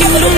you don't